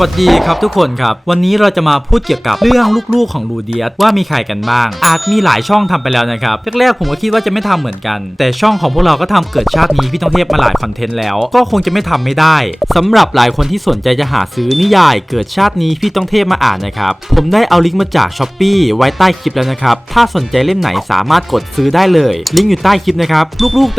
วัสดีครับทุกคนครับ วันนี้เราจะมาพูดเกี่ยวกับเรื่องลูกๆของลูเดียสว่ามีใครกันบ้าง อาจมีหลายช่องทำไปแล้วนะครับแรกๆผมก็คิดว่าจะไม่ทำเหมือนกัน แต่ช่องของพวกเราก็ทำเกิดชาตินี้พี่ต้องเทพมาหลายคอนเทนต์แล้ว ก็คงจะไม่ทำไม่ได้สำหรับหลายคนที่สนใจจะหาซื้อนิยายเกิดชาตินี้พี่ต้องเทพมาอ่านนะครับผมได้เอาลิงก์มาจากช้อปปีไว้ใต้คลิปแล้วนะครับถ้าสนใจเล่มไหนสามารถกดซื้อได้เลยลิงก์อยู่ใต้คลิปนะครับลูกๆแ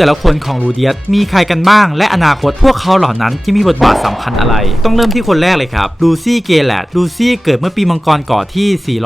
ต่ละคนของลูเดียสมีใครกันบ้าง และอนาคตพวกเขาเหล่านั้นที่มีบทบาทสำคัญอะไร ต้องเริ่มที่คนแรกเลยครับลูซี่เกแลดลูซี่เกิดเมื่อปีมังกรก่อที่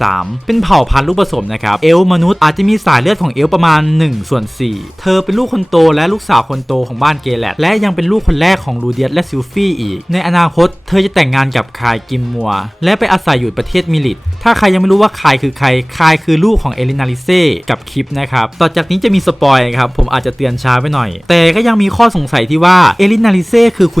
423 เป็นเผ่าพันธุ์ลูกผสมนะครับเอลมนุษย์อาจจะมีสายเลือดของเอลประมาณ1ส่วน4 เธอเป็นลูกคนโตและลูกสาวคนโตของบ้านเกแลดและยังเป็นลูกคนแรกของลูเดียสและซิลฟี่อีก ในอนาคต เธอจะแต่งงานกับคายกิมมัว และไปอาศัยอยู่ประเทศมิลิต ถ้าใครยังไม่รู้ว่าคายคือใครคายคือลูกของเอลินาลิเซ่กับคลิปนะครับต่อจากนี้จะมีสปอยครับผมอาจจะเตือนช้าไปหน่อย แต่ก็ยังมีข้อสงสัยที่ว่าเอลินาลิเซ่คือคุ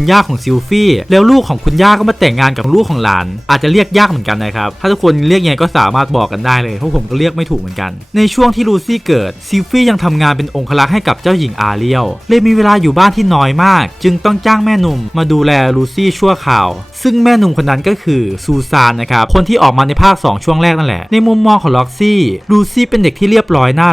ณย่าของซิลฟี่แล้วลูกของคุณย่าก็มาแต่งงานกับลูกของหลาน อาจจะเรียกยากเหมือนกันนะครับถ้าทุกคนเรียกยังไงก็สามารถบอกกันได้เลยเพราะผมก็เรียกไม่ถูกเหมือนกัน ในช่วงที่ลูซี่เกิดซิลฟี่ยังทำงานเป็นองครักษ์ให้กับเจ้าหญิงอาเรียลเลยมีเวลาอยู่บ้านที่น้อยมาก จึงต้องจ้างแม่หนุ่มมาดูแลลูซี่ชั่วคราว ซึ่งแม่หนุ่มคนนั้นก็คือซูซานนะครับคนที่ออกมาในภาค 2 ช่วงแรกนั่นแหละ ในมุมมองของล็อกซี่ลูซี่เป็นเด็กที่เรียบร้อยน่า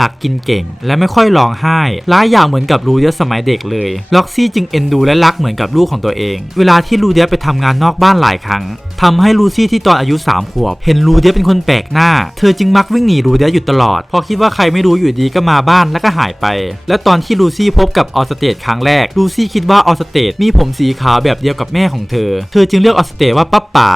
รักกินเก่ง และไม่ค่อยร้องไห้ร้ายอย่างเหมือนกับลูเดียสมัยเด็กเลยล็อกซี่จึงเอ็นดูและรักเหมือนกับลูกของตัวเอง เวลาที่ลูเดียไปทำงานนอกบ้านหลายครั้งทำให้ลูซี่ที่ตอนอายุ3ขวบ เห็นลูเดียเป็นคนแปลกหน้า เธอจึงมักวิ่งหนีลูเดียอยู่ตลอดพราะคิดว่าใครไม่รู้อยู่ดีก็มาบ้านแล้วก็หายไป และตอนที่ลูซี่พบกับออสเตดครั้งแรกลูซี่คิดว่าออสเตดมีผมสีขาวแบบเดียวกับแม่ของเธอ เธอจึงเรียกออสเตดว่าป้าป๋า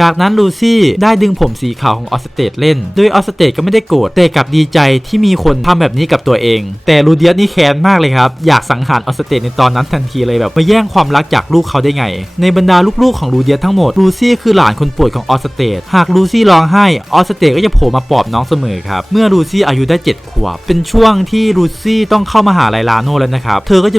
จากนั้นลูซี่ได้ดึงผมสีขาวของออสเตดเล่น โดยออสเตดก็ไม่ได้โกรธแต่กลับดีใจที่มีคนทำแบบนี้กับตัวเอง แต่ลูเดียสนี่แค้นมากเลยครับ อยากสังหารออสเตดในตอนนั้นทันทีเลยแบบมาแย่งความรักจากลูกเขาได้ไง ในบรรดาลูกๆของลูเดียสทั้งหมดลูซี่คือหลานคนโปรดของออสเตดหากลูซี่ร้องไห้ออสเตดก็จะโผล่มาปลอบน้องเสมอครับเมื่อลูซี่อายุได้ 7 ขวบ เป็นช่วงที่ลูซี่ต้องเข้ามาหาไลลาโนแล้วนะครับเธอก็จะ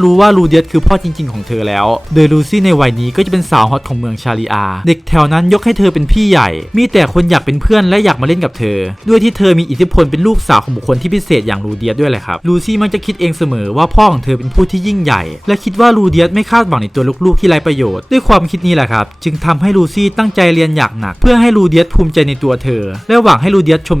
รู้ว่าลูเดียสคือพ่อจริง ๆ ของเธอแล้ว โดยลูซี่ในวัยนี้ก็จะเป็นสาวฮอตของเมืองชาลีอาเด็กแถวนั้นยกให้เธอเป็นพี่ใหญ่ มีแต่คนอยากเป็นเพื่อนและอยากมาเล่นกับเธอ ด้วยที่เธอมีอิทธิพลเป็นลูกสาวของบุคคลที่พิเศษอย่างลูเดียสด้วยแหละครับ ลูซี่มักจะคิดเองเสมอว่าพ่อของเธอเป็นผู้ที่ยิ่งใหญ่ และคิดว่าลูเดียสไม่คาดหวังในตัวลูกๆที่ไร้ประโยชน์ ด้วยความคิดนี้แหละครับ จึงทำให้ลูซี่ตั้งใจเรียนอย่างหนัก เพื่อให้ลูเดียสภูมิใจในตัวเธอ และหวังให้ลูเดียสชม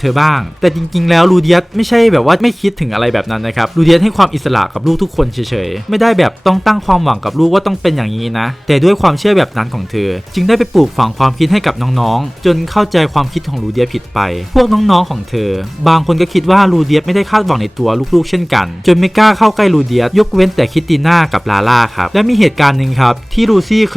เธอบ้าง แต่จริง ๆ แล้วลูเดียสไม่ใช่แบบว่าไม่คิดถึงอะไรแบบนั้นนะครับ ลูเดียสให้ความอิสระกับลูกทุกคนเฉยๆ ไม่ได้แบบต้องตั้งความหวังกับลูกว่าต้องเป็นอย่างนี้นะ แต่ด้วยความเชื่อแบบนั้นของเธอ จึงได้ไปปลูกฝังความคิดให้กับน้องๆ จนเข้าใจความคิดของลูเดียผิดไป พวกน้องๆของเธอ บางคนก็คิดว่าลูเดียไม่ได้คาดหวังในตัวลูกๆ เช่นกัน จนไม่กล้าเข้าใกล้ลูเดียยกเว้นแต่คิตติน่ากับลาล่าครับ และมีเหตุการณ์หนึ่งครับ ที่ลูซี่เค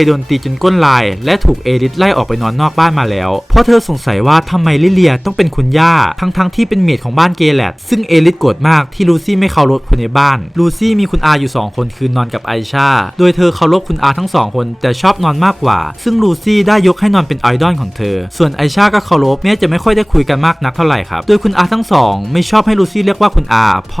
ยโดนตีจนก้นลาย และถูกเอริสไล่ออกไปนอนนอกบ้านมาแล้ว เพราะเธอสงสัยว่าทำไมลิเลียต้องเป็นคุณย่า ทั้งๆที่เป็นเมดของบ้านเกแลดซึ่งเอริสโกรธมากที่ลูซี่ไม่เคารพคนในบ้าน ลูซี่มีคุณอาอยู่ 2 คนคือนอนกับไอชา โดยเธอเคารพคุณอาทั้งสองคนแต่ชอบนอนมากกว่า ซึ่งลููซี่ได้ยกให้นอนเป็นไอดอลของเธอ ส่วนไอชาก็เคารพแม้จะไม่ค่อยได้คุยกันมากนักเท่าไหร่ครับ โดยคุณอาทั้งสองไม่ชอบให้ลูซี่เรียกว่าคุณอา เพร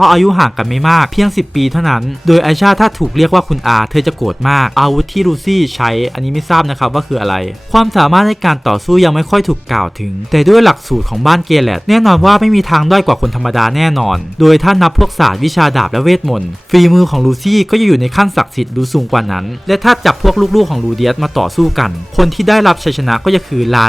าะอายุห่างกันไม่มากเพียง 10 ปีเท่านั้น โดยไอชาถ้าถูกเรียกว่าคุณอาเธอจะโกรธมาก อาวุธที่ลูซี่ใช้ อันนี้ไม่ทราบนะครับว่าคืออะไร ความสามารถในการต่อสู้ยังไม่ค่อยถูกกล่าวถึง แต่ด้วยหลักสูตรของบ้านเกแลดแน่นอนว่าไม่มีทางด้อยกว่าคนธรรมดาแน่นอน โดยถ้านับพวกศาสตร์วิชาดาบและเวทมนต์ฝีมือของลูซี่ก็จะอยู่ในขั้นศักดิ์สิทธิ์ดูสูงกว่านั้น และถ้าจับพวกลูกๆของลูเดียสมาต่อสู้กันคนที่ได้รับชัยชนะก็จะคือลา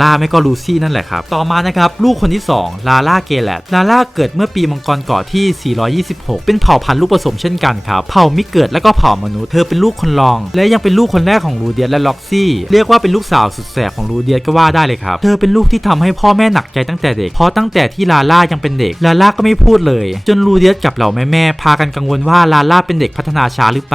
ล่าไม่ก็ลูซี่นั่นแหละครับ ต่อมานะครับลูกคนที่ 2 ลาล่าเกแลดลาล่าเกิดเมื่อปีมังกรก่อที่ 426 เป็นเผ่าพันธุ์ลูกผสมเช่นกันครับ เผ่ามิเกิดและก็เผ่ามนุษย์เธอเป็นลูกคนรอง และยังเป็นลูกคนแรกของลูเดียสและล็อกซี่ เรียกว่าเป็นลูกสาวสุดแสบของลูเดียสก็ว่าได้เลยครับ เธอเป็นลูกที่ทำให้พ่อแม่หนักใจตั้งแต่เด็ก เพราะตั้งแต่ที่ลาล่ายังเป็นเด็ก ลาล่าก็ไม่พูดเลย จนลูเดียสกับเหล่าแม่ๆพากันกังวลว่าลาล่าเป็นเด็กพัฒนาช้าหรือเป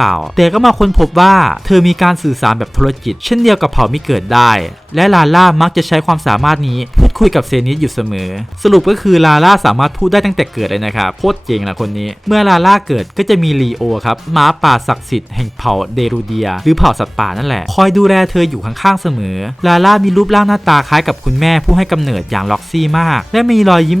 ล่า แต่ก็มาค้นพบว่า เธอมีการสื่อสารแบบโทรจิตเช่นเดียวกับเผ่ามิเกิดได้ และลาล่ามักจะใช้ความสามารถนี้พูดคุยกับเซนิสอยู่เสมอ สรุปก็คือลาล่าสามารถพูดได้ตั้งแต่เกิดเลยนะครับโคตรเจ๋งนะคนนี้ เมื่อลาล่าเกิดก็จะมีลีโอครับม้าป่าศักดิ์สิทธิ์แห่งเผ่าเดรูเดีย หรือเผ่าสัตว์ป่านั่นแหละ คอยดูแลเธออยู่ข้างๆเสมอ ลาล่ามีรูปร่างหน้าตาคล้ายกับคุณแม่ผู้ให้กำเนิดอย่างล็อกซี่มาก และมีรอยยิ้ม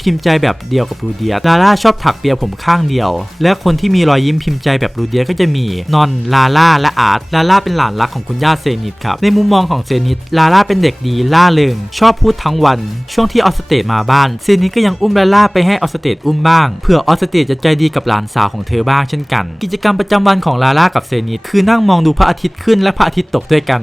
พิมพ์ใจแบบเดียวกับรูเดีย ลาล่าชอบถักเปียผมข้างเดียว และคนที่มีรอยยิ้มพิมพ์ใจแบบรูเดียก็จะมีนอนลาล่าและอาร์ตลาล่าเป็นหลานรักของคุณย่าเซนิตครับในมุมมองของเซนิตลาล่าเป็นเด็กดีล่าเริงชอบพูดทั้งวัน ช่วงที่ออสเตดมาบ้านเซนิสก็ยังอุ้มลาล่าไปให้ออสเตดอุ้มบ้างเผื่อออสเตดจะใจดีกับหลานสาวของเธอบ้างเช่นกัน กิจกรรมประจำวันของลาล่ากับเซนิสคือนั่งมองดูพระอาทิตย์ขึ้นและพระอาทิตย์ตกด้วยกัน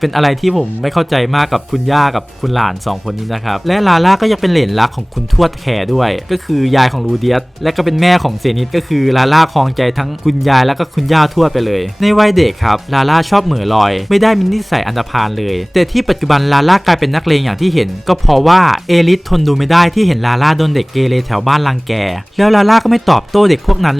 เป็นอะไรที่ผมไม่เข้าใจมากกับคุณย่ากับคุณหลานสองคนนี้นะครับและลาล่าก็ยังเป็นเหลนรักของคุณทวดแขด้วย ก็คือยายของลูเดียสและก็เป็นแม่ของเซนิสก็คือลาล่าครองใจทั้งคุณยายแล้วก็คุณย่าทวดไปเลย ในวัยเด็กครับลาล่าชอบเหม่อลอย ไม่ได้มีนิสัยอันธพาลเลยแต่ที่ปัจจุบันลาล่ากลายเป็นนักเลงอย่างที่เห็น ก็เพราะว่าเอลิสทนดูไม่ได้ที่เห็นลาล่าโดนเด็กเกเรแถวบ้านรังแก แล้วลาล่าก็ไม่ตอบโต้เด็กพวกนั้น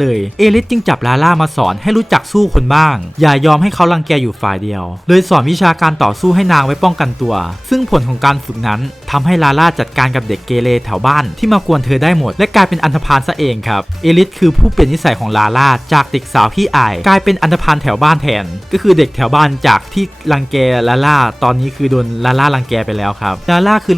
เลย เอลิสจึงจับลาล่ามาสอนให้รู้จักสู้คนบ้าง อย่ายอมให้เขารังแกอยู่ฝ่ายเดียวเลยสอนวิชาการต่อสู้ให้นางไว้ป้องกันตัว ซึ่งผลของการฝึกนั้นทำให้ลาล่าจัดการกับเด็กเกเรแถวบ้านที่มากวนเธอได้หมด และกลายเป็นอันธพาลซะเองครับ เอลิสคือผู้เปลี่ยนนิสัยของลาล่าจากเด็กสาวขี้อาย กลายเป็นอันธพาลแถวบ้านแทน ก็คือเด็กแถวบ้านจากที่รังแกลาล่าตอนนี้คือโดนลาล่ารังแกไปแล้วครับลาล่าคือ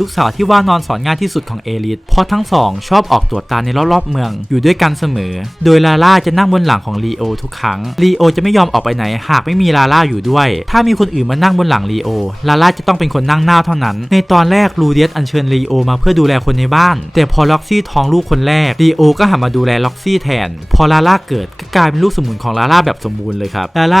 ลูกสาวที่ว่านอนสอนง่ายที่สุดของเอลิสเพราะทั้งสองชอบออกตรวจตาในรอบๆเมืองอยู่ด้วยกันเสมอ โดยลาล่าจะนั่งบนหลังของลีโอทุกครั้งลีโอจะไม่ยอมออกไปไหนหากไม่มีลาล่าอยู่ด้วย ถ้ามีคนอื่นมานั่งบนหลังลีโอลาล่าจะต้องเป็นคนนั่งหน้าเท่านั้น ในตอนแรกลูเดียสอัญเชิญลีโอมาเพื่อดูแลคนในบ้าน แต่พอล็อกซี่ท้องลูกคนแรกลีโอก็หันมาดูแลล็อกซี่แทน พอลาล่าเกิดก็กลายเป็นลูกสมุนของลาล่าแบบสมบูรณ์เลยครับลาล่า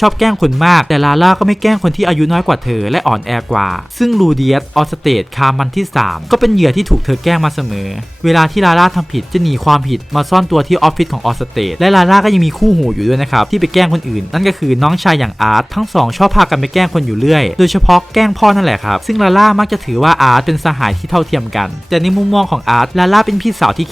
ชอบแกล้งคนมาก แต่ลาล่าก็ไม่แกล้งคนที่อายุน้อยกว่าเธอและอ่อนแอกว่า ซึ่งลูเดียสออสเตดคามันที่ 3 ก็เป็นเหยื่อที่ถูกเธอแกล้งมาเสมอ เวลาที่ลาล่าทำผิดจะหนีความผิดมาซ่อนตัวที่ออฟฟิศของออสเตดและลาล่าก็ยังมีคู่หูอยู่ด้วยนะครับที่ไปแกล้งคนอื่น นั่นก็คือน้องชายอย่างอาร์ตทั้งสองชอบพากันไปแกล้งคนอยู่เรื่อยโดยเฉพาะแกล้งพ่อนั่นแหละครับซึ่งลาล่ามักจะถือว่าอาร์ตเป็นสหายที่เท่าเทียมกัน แต่ในมุมมองของอาร์ตลาล่าเป็นพี่สาวที่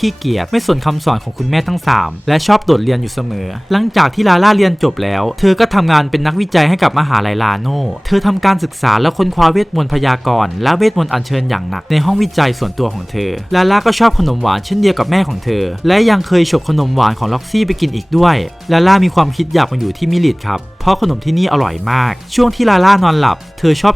ขี้เกียจไม่สนคำสอนของคุณแม่ทั้ง 3 และชอบโดดเรียนอยู่เสมอ หลังจากที่ลาล่าเรียนจบแล้ว เธอก็ทำงานเป็นนักวิจัยให้กับมหาลัยลาโนเธอทำการศึกษาและค้นคว้าเวทมนต์พยากรณ์และเวทมนต์อัญเชิญอย่างหนักในห้องวิจัยส่วนตัวของเธอ ลาล่าก็ชอบขนมหวานเช่นเดียวกับแม่ของเธอ และยังเคยฉกขนมหวานของล็อกซี่ไปกินอีกด้วย ลาล่ามีความคิดอยากมาอยู่ที่มิลิดครับ เพราะขนมที่นี่อร่อยมาก ช่วงที่ลาล่านอนหลับ เธอชอบ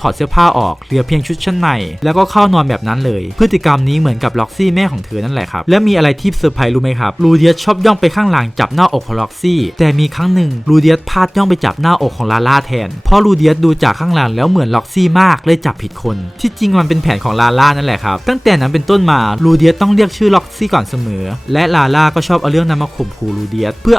ถอดเสื้อผ้าออกเหลือเพียงชุดชั้นใน แล้วก็เข้านอนแบบนั้นเลย พฤติกรรมนี้เหมือนกับล็อกซี่แม่ของเธอนั่นแหละครับและมีอะไรที่เซอร์ไพรส์รู้ไหมครับลูเดียสชอบย่องไปข้างหลังจับหน้าอกของล็อกซี่ แต่มีครั้งหนึ่งลูเดียสพลาดย่องไปจับหน้าอกของลาล่าแทนเพราะลูเดียสดูจากข้างหลังแล้วเหมือนล็อกซี่มากเลยจับผิดคน ที่จริงมันเป็นแผนของลาล่านั่นแหละครับตั้งแต่นั้นเป็นต้นมาลูเดียสต้องเรียกชื่อล็อกซี่ก่อนเสมอ และลาล่าก็ชอบเอาเรื่องนั้นมาข่มขู่ลูเดียสเพื่อ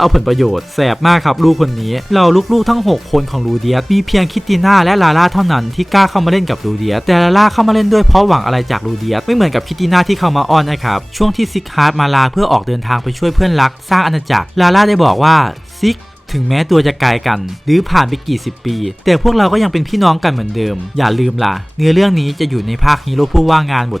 เอาผลประโยชน์แสบมากครับลูกคนนี้เราลูกๆทั้ง 6 คนของลูเดียสมีเพียงคิตติน่าและลาล่าเท่านั้นที่กล้าเข้ามาเล่นกับลูเดียสแต่ลาล่าเข้ามาเล่นด้วยเพราะหวังอะไรจากลูเดียสไม่เหมือนกับคิตติน่าที่เข้ามาอ้อนนะครับช่วงที่ซิกฮาร์ดมาลาเพื่อออกเดินทางไปช่วยเพื่อนรักสร้างอาณาจักรลาล่าได้บอกว่าซิก ถึงแม้ตัวจะไกลกัน หรือผ่านไปกี่สิบปี แต่พวกเราก็ยังเป็นพี่น้องกันเหมือนเดิม อย่าลืมล่ะ เนื้อเรื่องนี้จะอยู่ในภาคฮีโร่ผู้ว่างงานบท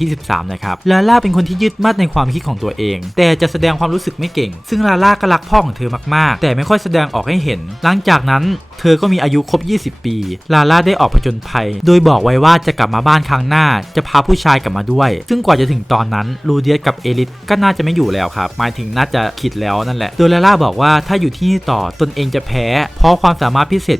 ที่ 13 นะครับ ลาล่าเป็นคนที่ยึดมั่นในความคิดของตัวเอง แต่จะแสดงความรู้สึกไม่เก่ง ซึ่งลาล่าก็รักพ่อของเธอมากๆ แต่ไม่ค่อยแสดงออกให้เห็น หลังจากนั้นเธอก็มีอายุครบ 20 ปี ลาล่าได้ออกผจญภัย โดยบอกไว้ว่าจะกลับมาบ้านครั้งหน้า จะพาผู้ชายกลับมาด้วย ซึ่งกว่าจะถึงตอนนั้นลูเดียสกับเอลิสก็น่าจะไม่อยู่แล้วครับ หมายถึงน่าจะคิดแล้วนั่นแหละ โดยลาล่าบอกว่าถ้าอยู่ที่นี่ต่อตนเองจะแพ้ เพราะความสามารถพิเศษ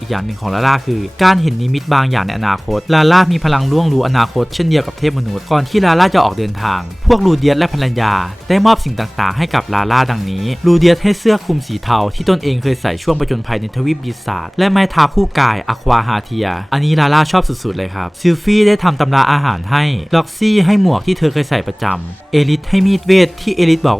อีกอย่างหนึ่งของลาล่าคือ การเห็นนิมิตบางอย่างในอนาคต ลาล่ามีพลังล่วงรู้อนาคตเช่นเดียวกับเทพมนุษย์ก่อนที่ลาล่าจะออกเดินทาง พวกลูเดียสและภรรยา ได้มอบสิ่งต่างๆ ให้กับลาล่าดังนี้ ลูเดียสให้เสื้อคลุมสีเทาที่ตนเองเคยใส่ช่วงประจนภัยในทวีปปีศาจและไม้ทาคู่กายอควาฮาเทีย อันนี้ลาล่าชอบสุดๆเลยครับซิลฟี่ได้ทำตำราอาหารให้ล็อกซี่ให้หมวกที่เธอเคยใส่ประจำเอลิสให้มีดเวทที่เอลิสบอก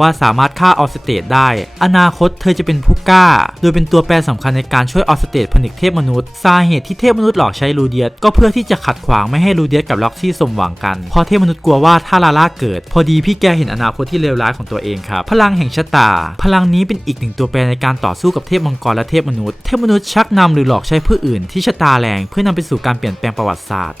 ว่าสามารถฆ่าออสเตดได้ อนาคตเธอจะเป็นผู้กล้า โดยเป็นตัวแปรสำคัญในการช่วยออสเตดผนึกเทพมนุษย์ สาเหตุที่เทพมนุษย์หลอกใช้ลูเดียสก็เพื่อที่จะขัดขวางไม่ให้ลูเดียสกับล็อกซี่สมหวังกัน เพราะเทพมนุษย์กลัวว่าถ้าลาล่าเกิด พอดีพี่แกเห็นอนาคตที่เลวร้ายของตัวเองครับ พลังแห่งชะตา พลังนี้เป็นอีกหนึ่งตัวแปรในการต่อสู้กับเทพมังกรและเทพมนุษย์ เทพมนุษย์ชักนำหรือหลอกใช้ผู้อื่นที่ชะตาแรงเพื่อนำไปสู่การเปลี่ยนแปลงประวัติศาสตร์ เ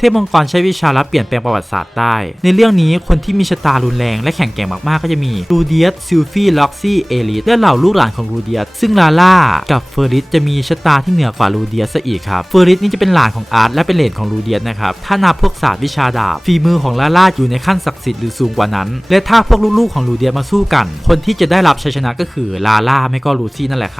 ทพมังกรใช้วิชาลับเปลี่ยนแปลงประวัติศาสตร์ได้ ในเรื่องนี้คนที่มีชะตารุนแรงและแข็งแกร่งมากๆก็จะมีลูเดียสซิลฟี่ล็อกซี่เอลิสและเหล่าลูกหลานของลูเดียสซึ่งลาล่ากับเฟอริสจะมีชะตาที่เหนือกว่าลูเดียสซะอีกครับเฟอริสนี่จะเป็นหลานของอาร์ตและเป็นเหลนของลูเดียสนะครับถ้านับพวกศาสตร์วิชาดาบฝีมือของลาล่าอยู่ในขั้นศักดิ์สิทธิ์หรือสูงกว่านั้น และถ้าพวกลูกๆของลูเดียสมาสู้กัน คนที่จะได้รับชัยชนะก็คือลาล่าไม่ก็ลูซี่นั่นแหละค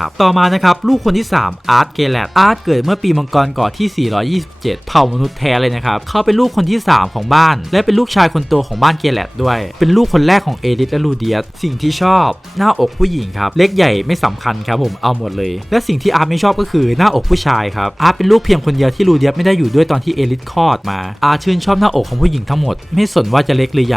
รับต่อมานะครับลูกคนที่ 3 อาร์ตเกเลตอาร์ตเกิดเมื่อปีมังกรก่อที่ 427 เผ่ามนุษย์แท้เลยนะครับเขาเป็นลูกคนที่ 3 ของบ้าน และเป็นลูกชายคนโตของบ้านเกเลตด้วย เป็นลูกคนแรกของเอลิสและลูเดียสสิ่งที่ชอบ หน้าอกผู้หญิงครับเล็กใหญ่ไม่สำคัญครับผมเอาหมดเลย และสิ่งที่อาร์ตไม่ชอบก็คือหน้าอกผู้ชายครับอาร์ตเป็นลูกเพียงคนเดียวที่ลูเดียสไม่ได้อยู่ด้วยตอนที่เอลิสคลอดมา อาร์ตชื่นชอบหน้าอกของผู้หญิงทั้งหมด ไม่สนว่าจะเล็กหรือให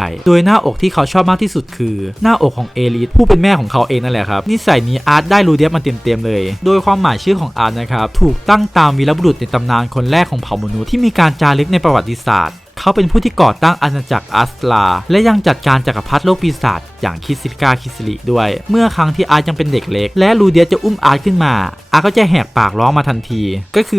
ญ่ โดยหน้าอกที่เขาชอบมากที่สุดคือ หน้าอกของเอลิสผู้เป็นแม่ของเขาเองนั่นแหละครับนิสัยนี้อาร์ตได้ลูเดียสมาเต็มๆเลย โดยความหมายชื่อของอาร์ตนะครับถูกตั้งตามวีรบุรุษในตำนานคนแรกของเผ่ามนุษย์ที่มีการจารึกในประวัติศาสตร์ เขาเป็นผู้ที่ก่อตั้งอาณาจักรอัสลา และยังจัดการจักรพรรดิโลกปีศาจอย่างคิสิกาคิสริด้วย เมื่อครั้งที่อาร์ตยังเป็นเด็กเล็ก และลูเดียจะอุ้มอาร์ตขึ้นมา อาร์ตก็จะแหกปากร้องมาทันที ก็คื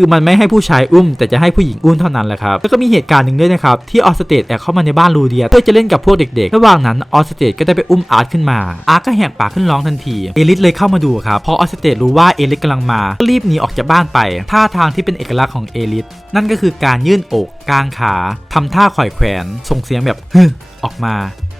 อมันไม่ให้ผู้ชายอุ้ม แต่จะให้ผู้หญิงอุ้มเท่านั้นแหละครับแล้วก็มีเหตุการณ์หนึ่งด้วยนะครับที่ออสเตดแอบเข้ามาในบ้านลูเดียเพื่อจะเล่นกับพวกเด็กๆ ระหว่างนั้นออสเตดก็ได้ไปอุ้มอาร์ตขึ้นมา อาร์ตก็แหกปากขึ้นร้องทันที เอลิสเลยเข้ามาดูครับพอออสเตดรู้ว่าเอลิสกำลังมาก็รีบหนีออกจากบ้านไปท่าทางที่เป็นเอกลักษณ์ของเอลิสนั่นก็คือการยื่นอกกางขาทำท่าข่อยแขวน ส่งเสียงแบบฮึออกมา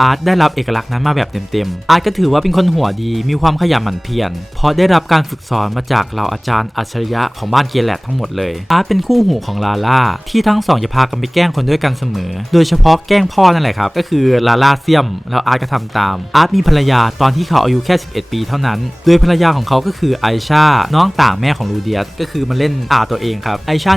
อาร์ตได้รับเอกลักษณ์นั้นมาแบบเต็มๆ อาร์ตก็ถือว่าเป็นคนหัวดีมีความขยันหมั่นเพียรเพราะได้รับการฝึกสอนมาจากเหล่าอาจารย์อัจฉริยะของบ้านเกียร์แลดทั้งหมดเลย อาร์ตเป็นคู่หูของลาล่าที่ทั้งสองจะพากันไปแกล้งคนด้วยกันเสมอ โดยเฉพาะแกล้งพ่อนั่นแหละครับก็คือลาล่าเซียมแล้วอาร์ตก็ทำตาม อาร์ตมีภรรยาตอนที่เขาอายุแค่ 11 ปีเท่านั้น โดยภรรยาของเขาก็คือไอชาน้องต่างแม่ของลูเดียสก็คือมาเล่นอาตัวเองครับไอชา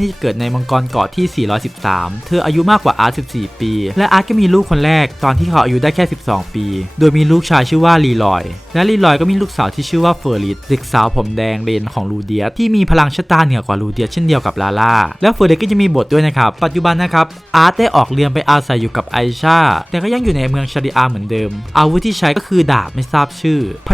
นี่เกิดในมังกรเกาะที่ 413 เธออายุมากกว่าอาร์ต14 ปี และอาร์ตก็มีลูกคนแรกตอนที่เขาอายุได้ได้แค่ 12 ปี โดยมีลูกชายชื่อว่าลีลอย และลีลอยก็มีลูกสาวที่ชื่อว่าเฟอร์ลิสเด็กสาวผมแดงเลนของลูเดียสที่มีพลังชะตาเหนือกว่าลูเดียสเช่นเดียวกับลาล่าและเฟอร์ลิสก็จะมีบทด้วยนะครับ ปัจจุบันนะครับอาร์ตได้ออกเรือนไปอาศัยอยู่กับไอชาแต่ก็ยังอยู่ในเมืองชาริอาเหมือนเดิม อาวุธที่ใช้ก็คือดาบไม่ทราบชื่อ พ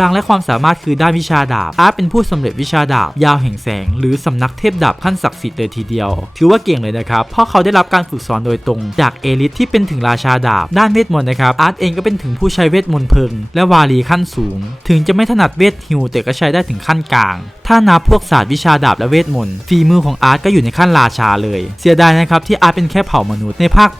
ลังและความสามารถคือด้านวิชาดาบ อาร์ตเป็นผู้สำเร็จวิชาดาบ ยาวแห่งแสง หรือสำนักเทพดาบขั้นศักดิ์สิทธิ์เลยทีเดียว ถือว่าเก่งเลยนะครับ เพราะเขาได้รับการฝึกสอนโดยตรง จากเอลิสที่เป็นถึงราชาดาบ ด้านเวทมนต์นะครับ อาร์ตเองก็เป็นถึงผู้ใช้เวทมนต์เพิง และวารีขั้นสูง ถึงจะไม่ถนัดเวทฮิวแต่ก็ใช้ได้ถึงขั้นกลาง ถ้านับพวกศาสตร์วิชาดาบและเวทมนต์ฝีมือของอาร์ตก็อยู่ในขั้นราชาเลย เสียดายนะครับที่อาร์ตเป็นแค่เผ่ามนุษย์ในภาค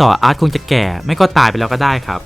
ต่ออาร์ตคงจะแก่ ไม่ก็ตายไปแล้วก็ได้ครับ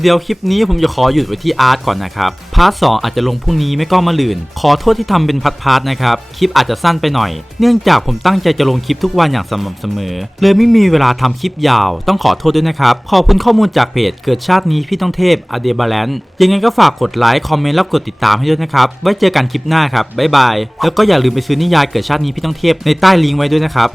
เดี๋ยวคลิปนี้ผมจะขอหยุดไว้ที่อาร์ตก่อนนะครับ พาร์ทสอาจจะลงพรุ่งนี้ไม่ก็มาลืน ขอโทษที่ทำเป็นพัดพาร์ทนะครับ คลิปอาจจะสั้นไปหน่อย เนื่องจากผมตั้งใจจะลงคลิปทุกวันอย่างสม่ำเสมอ เลยไม่มีเวลาทำคลิปยาว ต้องขอโทษด้วยนะครับ ขอบคุณข้อมูลจากเพจเกิดชาตินี้พี่ต้องเทพอเดบาลนยังไงก็ฝากกดไลค์คอมเมนต์แล้วกดติดตามให้ด้วยนะครับ ไว้เจอกันคลิปหน้าครับบ๊ายบาย แล้วก็อย่าลืมไปซื้อนิยายเกิดชาตินี้พี่ต้องเทพในใต้ลิงก์ไว้ด้วยนะครับ